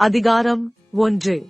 அதிகாரம் ஒன்று.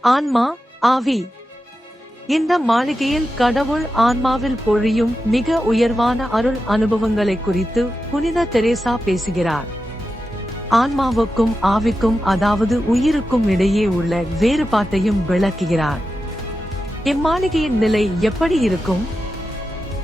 ஆன்மா ஆவி. இந்த மாளிகையில் கடவுள் ஆன்மாவில் பொழியும் மிக உயர்வான அருள் அனுபவங்களை குறித்து புனித தெரேசா பேசுகிறார். ஆன்மாவுக்கும் ஆவிக்கும் அதாவது உயிருக்கும் இடையே உள்ள வேறுபாட்டையும் விளக்குகிறார். இம்மாளிகையின் நிலை எப்படி இருக்கும்?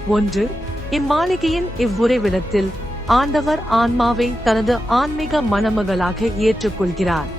ஒன்று இம்மாளிகையின் இவ்வுறைவிடத்தில் ஆண்டவர் ஆன்மாவை தனது ஆன்மீக மணமகளாக ஏற்றுக்கொள்கிறார்.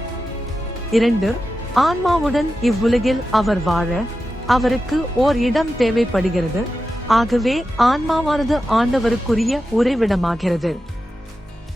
இரண்டு ஆன்மாவுடன் இவ்வுலகில் அவர் வாழ அவருக்கு ஓர் இடம் தேவைப்படுகிறது. ஆகவே ஆன்மாவானது ஆண்டவருக்குரிய உறைவிடமாகிறது.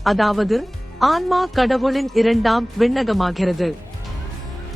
அதாவது ஆன்மா கடவுளின் இரண்டாம் விண்ணகமாகிறது.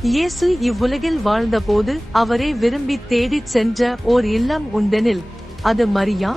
இயேசு இவ்வுலகில் வாழ்ந்தபோது அவரே விரும்பி தேடிச் சென்ற ஓர் இல்லம் உண்டெனில் அது மரியா?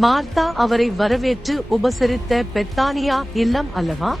மார்த்தா அவரை வரவேற்று உபசரித்த பெத்தானியா இல்லம் அல்லவா?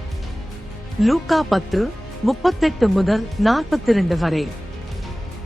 லூக்கா பத்து முப்பத்தெட்டு முதல் நாற்பத்தி இரண்டு வரை.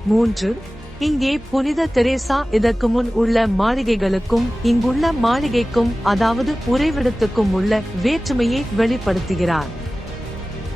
மூன்று. இங்கே புனித தெரேசா இதற்கு முன் உள்ள மாளிகைகளுக்கும் இங்குள்ள மாளிகைக்கும் அதாவது உறைவிடத்துக்கும் உள்ள வேற்றுமையை வெளிப்படுத்துகிறார்.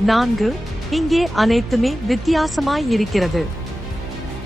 நான்கு. இங்கே அனைத்துமே வித்தியாசமாய் இருக்கிறது.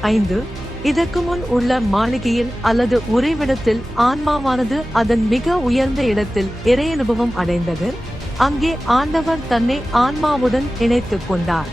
ஐந்து. இதற்கு முன் உள்ள மாளிகையில் அல்லது உறைவிடத்தில் ஆன்மாவானது அதன் மிக உயர்ந்த இடத்தில் இறையனுபவம் அடைந்தது. அங்கே ஆண்டவர் தன்னை ஆன்மாவுடன் இணைத்துக் கொண்டார்.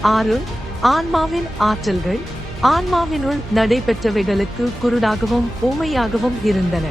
ஆறு ஆன்மாவின் ஆற்றல்கள் ஆன்மாவினுள் நடைபெற்றவைகளுக்கு குருடாகவும் ஊமையாகவும் இருந்தன.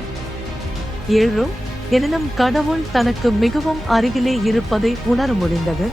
ஏழு எனினும் கடவுள் தனக்கு மிகவும் அருகிலே இருப்பதை உணர முடிந்தது.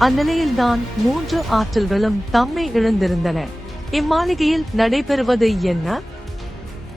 அந்நிலையில்தான் மூன்று ஆற்றல்களும் தம்மை இழந்திருந்தன. இம்மாளிகையில் நடைபெறுவது என்ன?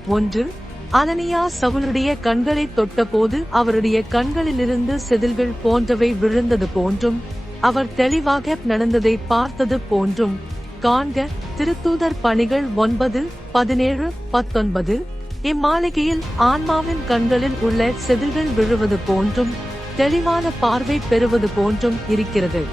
ஒன்று அனனியா சவுலுடைய கண்களை தொட்டபோது அவருடைய கண்களிலிருந்து செதில்கள் போன்றவை விழுந்தது போன்றும் அவர் தெளிவாக நடந்ததை பார்த்தது போன்றும். காண்க திருத்தூதர் பணிகள் ஒன்பது பதினேழு பத்தொன்பது. இம்மாளிகையில் ஆன்மாவின் கண்களில் உள்ள செதில்கள் விழுவது போன்றும் தெளிவான பார்வை பெறுவது போன்றும் இருக்கிறது.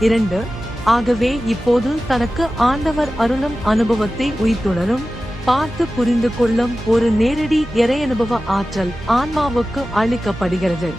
இரண்டு ஆகவே இப்போது தனக்கு ஆண்டவர் அருளும் அனுபவத்தை உய்த்துணரும். பார்த்து புரிந்து கொள்ளும் ஒரு நேரடி இறையனுபவ ஆற்றல் ஆன்மாவுக்கு அளிக்கப்படுகிறது.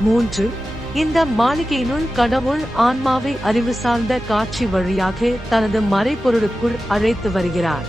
மூன்று இந்த மாளிகையினுள் கடவுள் ஆன்மாவை அறிவு சார்ந்த காட்சி வழியாக தனது மறைபொருளுக்குள் அழைத்து வருகிறார்.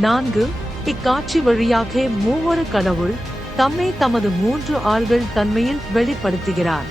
நான்கு இக்காட்சி வழியாக மூவொரு கடவுள் தம்மை தமது மூன்று ஆள்கள் தன்மையில் வெளிப்படுத்துகிறார்.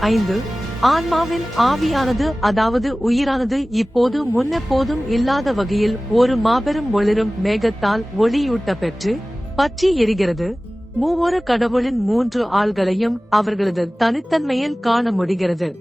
ஐந்து ஆன்மாவின் ஆவியானது அதாவது உயிரானது இப்போது முன்னெப்போதும் இல்லாத வகையில் ஒரு மாபெரும் ஒளிரும் மேகத்தால் ஒளியூட்ட பெற்று பற்றி எரிகிறது. மூவொரு கடவுளின் மூன்று ஆள்களையும் அவர்களது தனித்தன்மையில் காண முடிகிறது.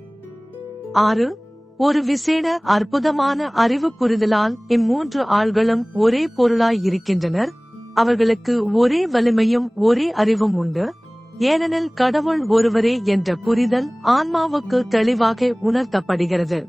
ஆறு ஒரு விசேட அற்புதமான அறிவு புரிதலால் இம்மூன்று ஆள்களும் ஒரே பொருளாய் இருக்கின்றனர். அவர்களுக்கு ஒரே வலிமையும் ஒரே அறிவும் உண்டு. ஏனெனில் கடவுள் ஒருவரே என்ற புரிதல் ஆன்மாவுக்கு தெளிவாக உணர்த்தப்படுகிறது.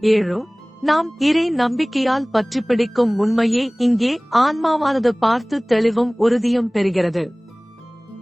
ஏழு நாம் இறை நம்பிக்கையால் பற்றி பிடிக்கும் உண்மையே இங்கே ஆன்மாவானது பார்த்து தெளிவும் உறுதியும் பெறுகிறது.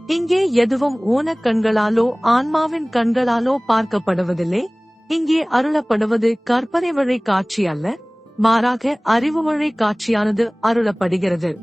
இங்கே எதுவும் ஊன கண்களாலோ ஆன்மாவின் கண்களாலோ பார்க்கப்படுவதில்லை. இங்கே அருளப்படுவது கற்பனை வழி காட்சி அல்ல. மாறாக அறிவு வழி காட்சியானது அருளப்படுகிறது.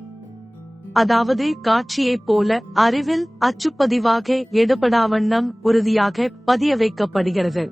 அதாவது காட்சியைப் போல அறிவில் அச்சுப்பதிவாக எடுபடாவண்ணம் உறுதியாக பதிய வைக்கப்படுகிறது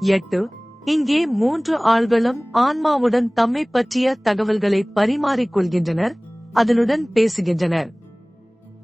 எட்டு இங்கே மூன்று ஆள்களும் ஆன்மாவுடன் தம்மை பற்றிய தகவல்களை பரிமாறிக்கொள்கின்றனர் அதனுடன் பேசுகின்றனர்.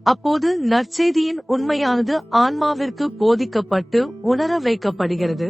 அப்போது நற்செய்தியின் உண்மையானது ஆன்மாவிற்கு போதிக்கப்பட்டு உணர வைக்கப்படுகிறது.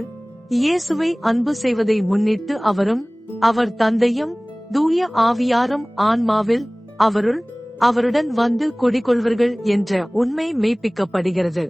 இயேசுவை அன்பு செய்வதை முன்னிட்டு அவரும் அவர் தந்தையும் தூய ஆவியாரும் ஆன்மாவில் அவருள் அவருடன் வந்து குடிகொள்வர்கள் என்ற உண்மை மெய்ப்பிக்கப்படுகிறது.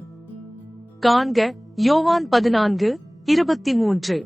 காண்க யோவான் பதினான்கு இருபத்தி மூன்று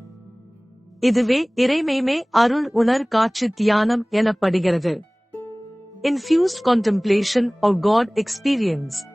இதுவே இறைமைமே அருள் உணர் காட்சி தியானம் எனப்படுகிறது. Infused contemplation of God experience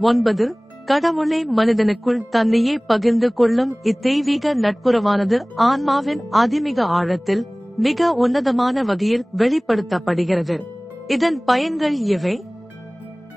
ஒன்பது கடவுளை மனிதனுக்குள் தன்னையே பகிர்ந்து கொள்ளும் இத்தெய்வீக நட்புறவானது ஆன்மாவின் அதிமிக ஆழத்தில் மிக உன்னதமான வகையில் வெளிப்படுத்தப்படுகிறது. இதன் பயன்கள் எவை?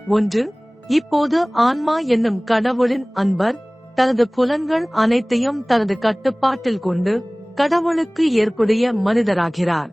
ஒன்று இப்போது ஆன்மா என்னும் கடவுளின் அன்பர் தனது புலன்கள் அனைத்தையும் தனது கட்டுப்பாட்டில் கொண்டு கடவுளுக்கு ஏற்புடைய மனிதராகிறார்.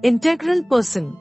இன்டெக்ரல் பர்சன்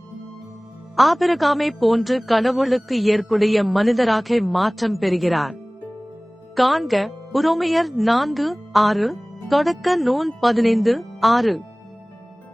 ஆபிரகாமை போன்று கடவுளுக்கு ஏற்புடைய மனிதராக மாற்றம் பெறுகிறார். காண்க உரோமையர் நான்கு ஆறு தொடக்க நூல் பதினைந்து ஆறு.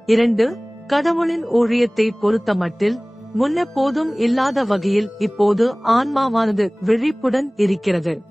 இரண்டு கடவுளின் ஊழியத்தை பொறுத்தமட்டில் முன்னெப்போதும் இல்லாத வகையில் இப்போது ஆன்மாவானது விழிப்புடன் இருக்கிறது.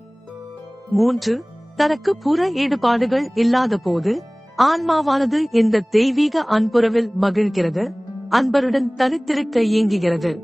மூன்று தனக்கு புற ஈடுபாடுகள் இல்லாத போது ஆன்மாவானது இந்த தெய்வீக அன்புறவில் மகிழ்கிறது அன்பருடன் தனித்திருக்க இயங்குகிறது.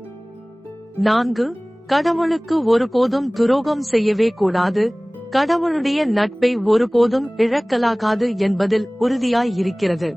நான்கு கடவுளுக்கு ஒருபோதும் துரோகம் செய்யவே கூடாது கடவுளுடைய நட்பை ஒருபோதும் இழக்கலாகாது என்பதில் உறுதியாய் இருக்கிறது.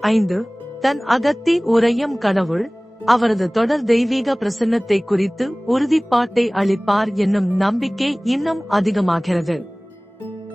ஐந்து தன் அகத்தி உரையும் கடவுள் அவரது தொடர் தெய்வீக பிரசன்னத்தை குறித்து உறுதிப்பாட்டை அளிப்பார் என்னும் நம்பிக்கை இன்னும் அதிகமாகிறது.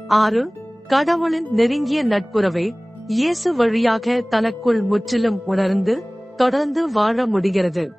ஆறு கடவுளின் நெருங்கிய நட்புறவை இயேசு வழியாக தனக்குள் முற்றிலும் உணர்ந்து தொடர்ந்து வாழ முடிகிறது.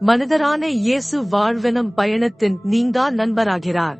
மனிதரான இயேசு வாழ்வெனும் பயணத்தின் நீங்கா நண்பராகிறார்.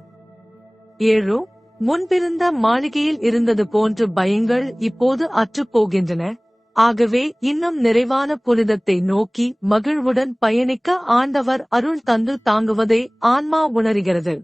ஏழு முன்பிருந்த மாளிகையில் இருந்தது போன்ற பயங்கள் இப்போது அற்றுப் போகின்றன ஆகவே இன்னும் நிறைவான புனிதத்தை நோக்கி மகிழ்வுடன் பயணிக்க ஆண்டவர் அருள் தந்து தாங்குவதை ஆன்மா உணர்கிறது.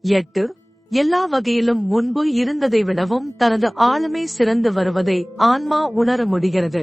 எட்டு எல்லா வகையிலும் முன்பு இருந்ததை விடவும் தனது ஆளுமை சிறந்து வருவதை ஆன்மா உணர முடிகிறது.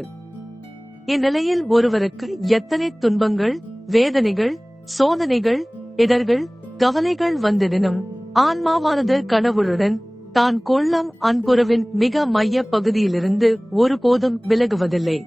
இந்நிலையில் ஒருவருக்கு எத்தனை துன்பங்கள் வேதனைகள் சோதனைகள் இடர்கள் கவலைகள் வந்திடனும் ஆன்மாவானது கடவுளுடன் தான் கொள்ளம் அன்புறவின் மிக மைய பகுதியிலிருந்து ஒருபோதும் விலகுவதில்லை.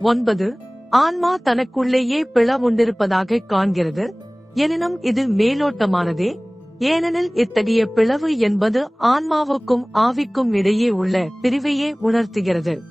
ஒன்பது ஆன்மா தனக்குள்ளேயே பிளவுண்டிருப்பதாக காண்கிறது. எனினும் இது மேலோட்டமானதே. ஏனெனில் இத்தகைய பிளவு என்பது ஆன்மாவுக்கும் ஆவிக்கும் இடையே உள்ள பிரிவையே உணர்த்துகிறது.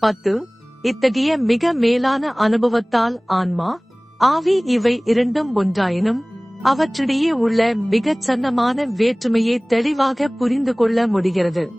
பத்து இத்தகைய மிக மேலான அனுபவத்தால் ஆன்மா ஆவி இவை இரண்டும் ஒன்றாயினும் அவற்றிடையே உள்ள மிகச் சன்னமான வேற்றுமையை தெளிவாக புரிந்து கொள்ள முடிகிறது.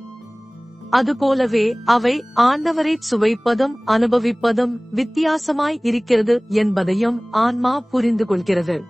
அதுபோலவே அவை ஆண்டவரை சுவைப்பதும் அனுபவிப்பதும் வித்தியாசமாய் இருக்கிறது என்பதையும் ஆன்மா புரிந்து கொள்கிறது.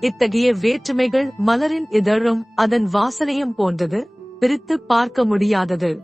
இத்தகைய வேற்றுமைகள் மலரின் இதழும் அதன் வாசனையும் போன்றது பிரித்து பார்க்க முடியாதது.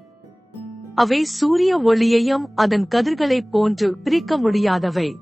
அவை சூரிய ஒளியையும் அதன் கதிர்களைப் போன்று பிரிக்க முடியாதவை.